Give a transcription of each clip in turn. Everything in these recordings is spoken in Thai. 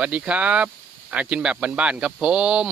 วัสดีครับอากินแบบบ้านๆครับผม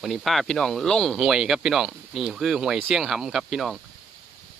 วันนี้พาพี่น้องล่งห่วยครับพี่น้องนี่คือห่วยเสี่ยงหำครับพี่น้อง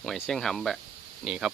ห่วยเสี่ยงหำแบบนี่ครับ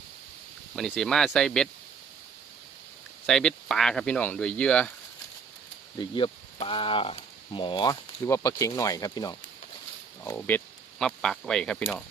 มันนี้สีมาใส่เบ็ดใส่เบ็ดปลาครับพี่น้องโดวยเยื่อโดวยเยื่อปลาหมอหรือว่าปลาเค็งหน่อยครับพี่น้องเอาเบ็ดมาปักไว้ครับพี่น้อง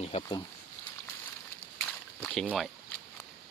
นี่ครับผมปลาเค็งหน่อย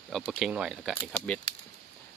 เอาปลาเค็งหน่อยแล้วก็นี่ครับเบ็ด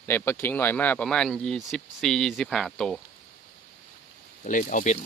ได้ปลาเข็งหน่อยมากประมาณยี่สิบสี่ยี่สิบห้าโตก็เลยเอาเบ็ด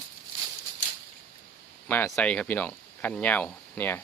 มาใส่ครับพี่น้องขั้นเงาเนี่ย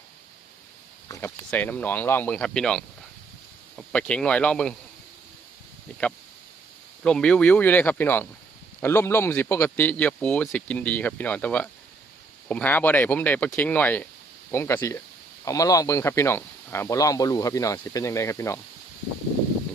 นี่ครับใส่น้ำหนองล่องบึงครับพี่น้องปลาเข็งหน่อยล่องบึงนี่ครับล่มวิววิวอยู่เลยครับพี่น้องล่มล่มสิปกติเยื่อปูสิกินดีครับพี่น้องแต่ว่า ผมหาบ่ได้ผมได้ปลาเข็งหน่อย ผมก็สิเอามาล่องบึงครับพี่น้องอ่าบ่ล่องบ่รูครับพี่น้องสิเป็นยังไงครับพี่น้อง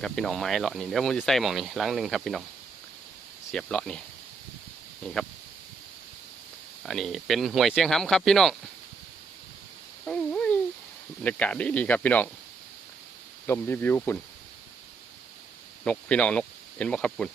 ครับพี่น้องไม้เลาะนี่เดี๋ยวผมจะใส่หมองนี่หลังหนึ่งครับพี่น้องเสียบเลาะนี่นี่ครับ อันนี้เป็นห่วยเสียงห้ำครับพี่น้องบรรยากาศดีดีครับพี่น้องลมวิววิวฝุ่นนกพี่น้องนกเห็นไหมครับฝุ่น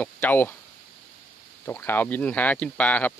นกเจ้านกขาวบินหากินปลาครับ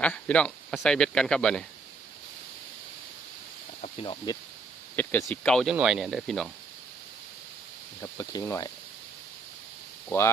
อะพี่น้องมาใส่เบ็ดกันครับบ่เนี่ยครับพี่น้องเบ็ดเป็ดกับสีเกาจังหน่อยเนี่ยได้พี่น้อง ครับปลาเค็งหน่อยกว่า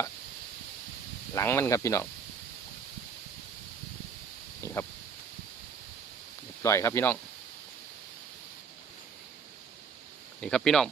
หลังมันครับพี่น้องนี่ครับเรียบร้อยครับพี่น้องนี่ครับพี่น้อง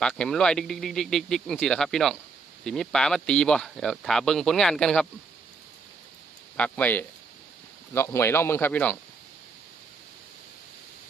ปักเห็นมันลอยดิกดิกดิกดิกดิกดิกจังสิละครับพี่น้องสิมีปลามาตีบ่เดี๋ยวถาเบิ่งผลงานกันครับปักไว้เลาะหวยล่องเบิ่งครับพี่น้อง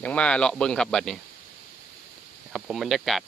ยังมาเลาะเบิ่งครับบัดนี้ ครับผมบรรยากาศ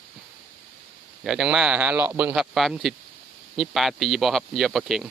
เดี๋ยวจังมาหาเลาะเบิ้งครับความสิมีปลาตีบ่ครับเยื่อปลาเข็ง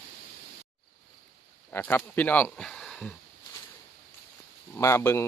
อะครับ พี่น้อง มาเบิ้ง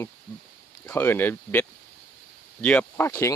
เขาเอ่ยในเบ็ดเยื่อปลาเข็ง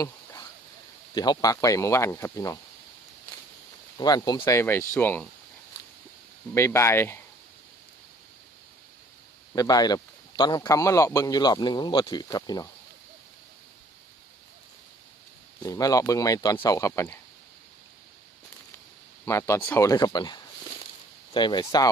ที่เขาปักไว้เมื่อวานครับพี่น้องเมื่อวานผมใส่ไว้ช่วงใบ่ายๆบ่ายๆแล้วตอนค่ำๆมาเลาะเบิ้งอยู่รอบหนึ่งมันบ่ถือครับพี่น้องนี่มาเลาะเบิ้งไม้ตอนเสาร์ครับปันนี้ มาตอนเสาเลยครับปันนี้ใจไหวเศร้า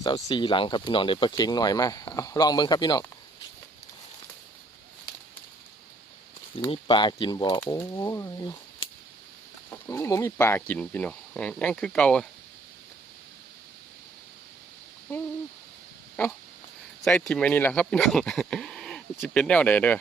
เศร้าซีหลังครับพี่น้องเดี๋ยวปลาเค็งหน่อยมาเอาลองเบิ้งครับพี่น้องมีปลากินบ่โอ้ยมันมีปลากินพี่น้องยังคือเก่าอะอืมเอาใส่ทิมไว้นี่แหละครับพี่น้องจะเป็นแนวไหนเด้อ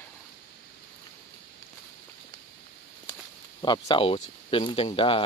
รอบเสาสิเป็นยังได้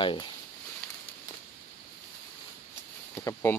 ครับผม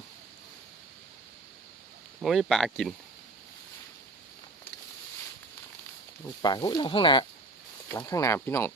ไม่มีปลากินมีปลาโอ้ยหลังข้างหน้าหลังข้างหน้าพี่น้อง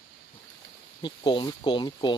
มีโกงมีโกงมีโกง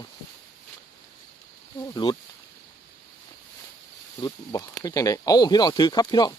หลุดหลุดบ่คือจังไดเอ้าพี่น้องถือครับพี่น้อง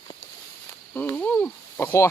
ปลาคอ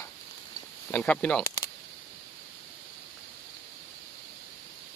นั่นครับพี่น้อง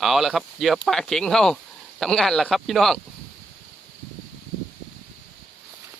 เอาละครับเยื่อปลาเข็งเข้าทำงานล้วครับพี่น้อง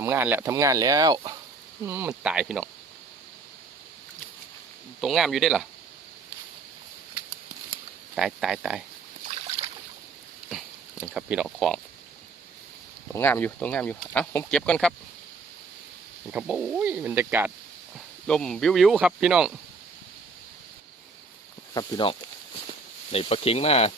ทำงานแล้วทำงานแล้วมันตายพี่น้องตรงงามอยู่ได้หรอตายตายตายนี่ครับพี่น้องของตรงงามอยู่ตรงงามอยู่อะผมเก็บก่อนครับนี่ครับโอ้ยบรรยากาศลมวิววิวๆครับพี่น้อง ครับพี่น้องในปลาเข็งมา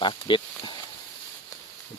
ปักเบ็ด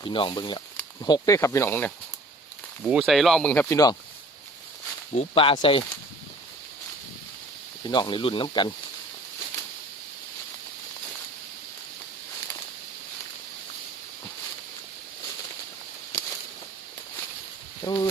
พี่น้องเบิ่งแล้วหกเด้ครับพี่น้องเนี่ย บูใส่ล่องเบิ่งครับพี่น้อง บูปลาใส่ พี่น้องในรุ่นน้ำกันเออ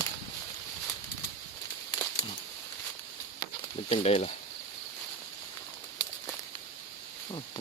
เป็นจังไดล่ะ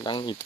ดังอีก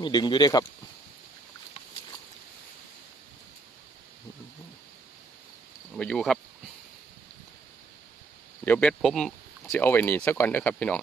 มีดึงอยู่ด้วยครับ มาอยู่ครับ เดี๋ยวเบ็ดผมจะเอาไว้นี่ซะก่อนนะครับพี่น้อง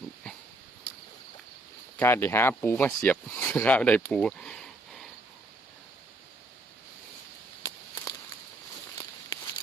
ข้าได้หาปูมาเสียบข้าไม่ได้ปู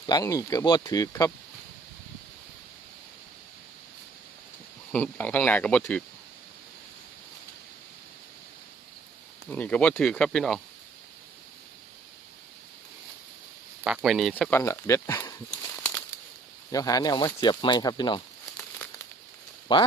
หลังนี่ก็บ่ถือครับหลังข้างหน้าก็บ่ถือนี่ก็บ่ถือครับพี่น้อง ปักไว้นี่สักก่อนละเบ็ดเดี๋ยวหาแนวมาเสียบไหมครับพี่น้องวะ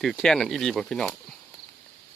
ถือแค่นั้นอีดีบ่พี่น้อง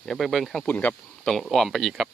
เดี๋ยวไปเบิ้งข้างปุ่นครับต้องอ้อมไปอีกครับ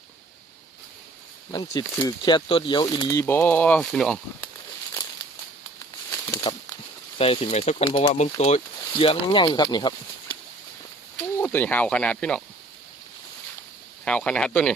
มันสิถือแค่ตัวเดียวอีดีบ่พี่น้องนะครับใส่ถิ่นไว้สักก่อนเพราะว่าเบิ้งตัวเยื่อมันยังอยู่ครับนี่ครับโอ้ตัวนี้หาวขนาดพี่น้องหาวขนาดตัวนี้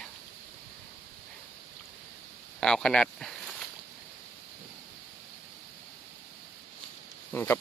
หาวขนาด นี่ครับ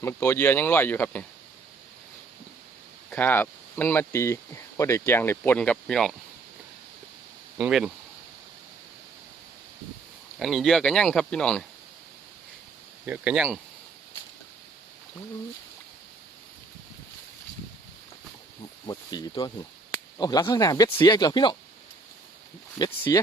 เบิ้งตัวเยื่อยังลอยอยู่ครับนี่ครับมันมาตีพอได้แกงได้ปนครับพี่น้องมึงเว้นอันนี้เยื่อกันยั่งครับพี่น้องเนี่ยเยื่อกันยั่งหมดตีตัวพี่โอ้หลังข้างหน้าเบ็ดเสียอีกแล้วพี่น้องเบ็ดเสีย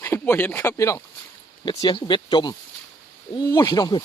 เบ็ดบ่เห็นครับพี่น้องเบ็ดเสียคือเบ็ดจมอู้ยพี่น้องเพิ่น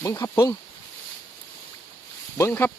เบิ้งครับเบิ้งเบิ้งครับ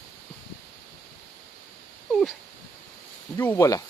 อยู่บ่ล่ะ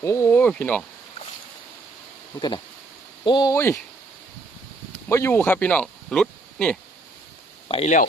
โอ้ยพี่น้องมันกันนะโอ้ยมาอยู่ครับพี่น้องหลุดนี่ ไปแล้ว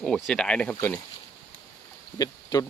โอ้เสียดายนะครับตัวนี้เบ็ดจน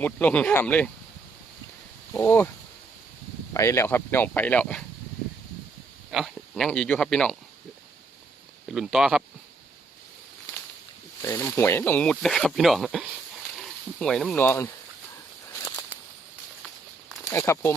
มุดลงน้ำเลย โอ้ไปแล้วครับพี่น้องไปแล้วเอ้ายังอีกอยู่ครับพี่น้องไปลุ่นต่อครับใส่น้ำหวยต้องมุดนะครับพี่น้องหวยน้ำนองนะครับผม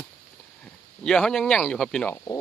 เยื่อเขายังยั่งอยู่ครับพี่น้องโอ้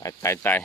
ตายตายตาย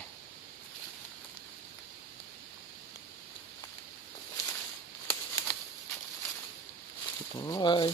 โอ้ย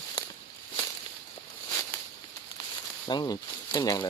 นั่งนี่เป็นอย่างไร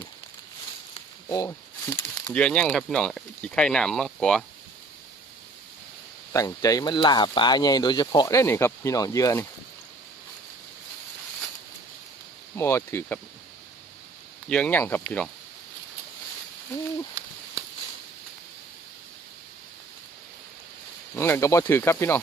โอ้ยเยือนยั่งครับพี่น้องขี่ไข่น้ำมากกว่าตั้งใจมันล่าปลาใหญ่โดยเฉพาะได้นี่ครับ พี่น้องเยือนี่บ่ถือครับ เยืองยั่งครับพี่น้องนั่นก็บ่ถือครับพี่น้อง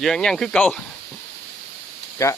เยืองยั่งคือเก่ากะ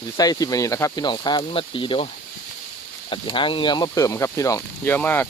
สิใส่ที่มันนี่แหละครับ พี่น้องข้ามันมาตีเดี๋ยวอาจจะหาเงือมาเพิ่มครับ พี่น้องเยอะมาก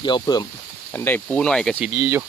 เกี่ยวเพิ่มอันได้ปูหน่อยก็สีดีอยู่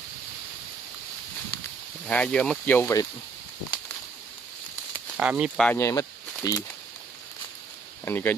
หาเยอะมาเกี่ยวไว้หามีปลาใหญ่มาตี อันนี้ก็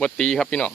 บตีครับพี่น้อง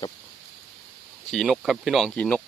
ครับขี่นกครับพี่น้องขี่นก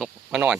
นกมานอน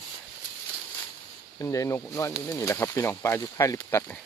เป็นใหญ่นกนอนอยู่นนี่แหละครับ พี่น้องปลาอยู่ค่ายลิปตัดเนี่ย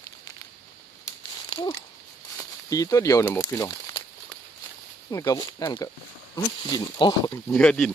ตีตัวเดียวนะบอกพี่น้องนั่นก็นั่นก็ดินโอ้เหยื่อดิน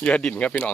เหยื่อดินครับพี่น้อง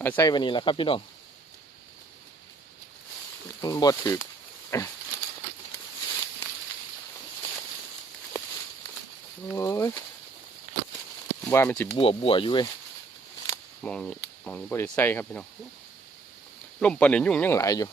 อาใส่วันนี้แหละครับ พี่น้องมันบดถือว่ามันจิบบัวบัวอยู่เว้ยมองนี่ มองนี่บริใส่ครับพี่น้องลมปานนี่ยุ่งยังหลายอยู่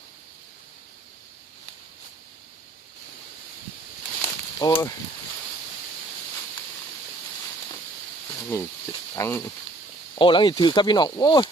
โอ้ยนี่หลังโอ้หลังนี่ถือครับพี่น้องโอ้ย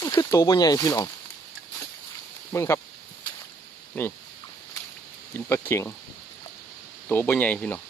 มันคือตัวบนใหญ่พี่น้องมึงครับ นี่กินปลาเข็งตัวบนใหญ่พี่น้อง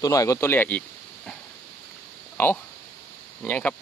ตัวหน่อยก็ตัวแรกอีกเอายังครับ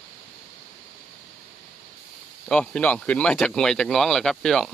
พี่น้องขึ้นมาจากหวยจากน้องแล้วครับ พี่น้อง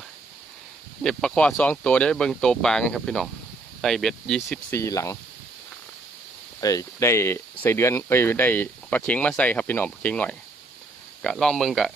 เด็ดปลาคอสองตัวได้เบิ่งโตปากันครับพี่น้องใส่เบ็ดยี่สิบสี่หลังเอ้ได้ใส่เดือนเอ้ยได้ปลาเข็งมาใส่ครับพี่น้องปลาเข็งหน่อยกะล่องเบิ่งกะ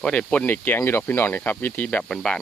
ก็ได้ปนเด็กแกงอยู่ดอกพี่น้องนี่ครับวิธีแบบบาน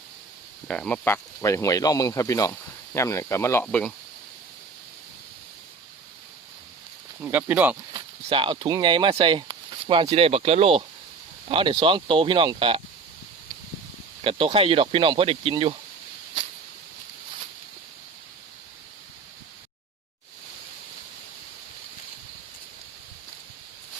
ๆมาปักไว้หวยล่องเบิ่งครับพี่น้องย่ำเนี่ยกะมาเลาะเบิ่งนี่ครับพี่น้องสาวถุงใหญ่มาใส่วานสิได้บักละโล เอาเดี๋ยวสองโตพี่น้องกะกะโตไข่อยู่ดอกพี่น้องเพราะได้กินอยู่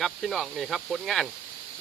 ครับพี่น้องนี่ครับผลงาน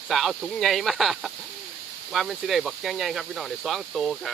สาวถุงใหญ่มากว่ามันสิได้บักใหญ่ๆครับพี่น้องเดี๋ยวสองโตกะ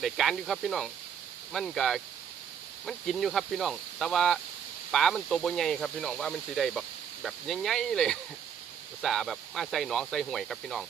ได้การอยู่ครับพี่น้อง มันกะมันกินอยู่ครับพี่น้อง แต่ว่าปลามันตัวบ่ใหญ่ครับพี่น้องว่ามันสิได้แบบ แบบใหญ่ๆเลยอุตส่าแบบมาใส่หนองใส่ห่วยครับพี่น้อง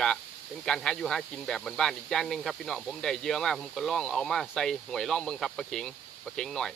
กะเป็นการหาอยู่หากินแบบบ้านๆอีกย่างหนึ่งครับพี่น้องผมได้เยอะมากผมก็ล่องเอามาใส่ห่วยล่องเบิ่งครับปลาเข็งปลาเข็งหน่อย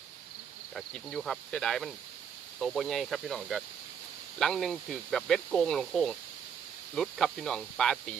ก็กินอยู่ครับเสียดายมันโตบ่ใหญ่ครับพี่น้องก็หลังหนึ่งถือแบบเบ็ดโกงลงโค้งลุดครับพี่น้องปลาตี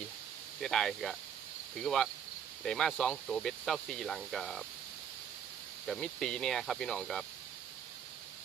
เสียดายก็ถือว่าได้มาสองตัวเบ็ดเศร้าซีหลังกับกับมิตีเนี่ยครับพี่น้องกับ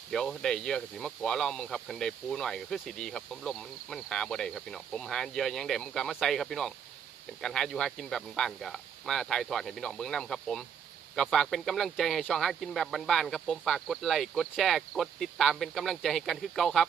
เดี๋ยวได้เยอะก็สิมาขอลองมึงครับคันได้ปูหน่อยก็คือสีดีครับผมลมมันมันหาบ่ได้ครับพี่น้องผมหาเยอะยังได้ผมก็มาใส่ครับพี่น้องเป็นการหาอยู่หากินแบบบ้านๆก็มาถ่ายทอดให้พี่น้องเบิ่งนํครับผมก็ฝากเป็นกำลังใจให้ช่องหากินแบบบ้านๆครับผมฝากกดไลค์กดแชร์กดติดตามเป็นกำลังใจให้กันคือเก่าครับ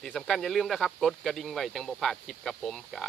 ที่สำคัญอย่าลืมนะครับ กดกระดิ่งไว้จังบ่พลาดคลิปกับผมก็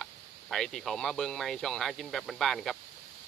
ใครที่เขามาเบิ่งใหม่ช่องหากินแบบบ้านๆครับ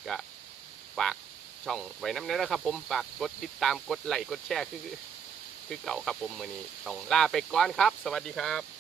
ก็ฝากช่องไว้น้ำเนื้อนะครับผมฝากกดติดตามกดไลค์กดแชร์คือ คือเก่าครับผมมือนี้ต้องลาไปก่อนครับ สวัสดีครับ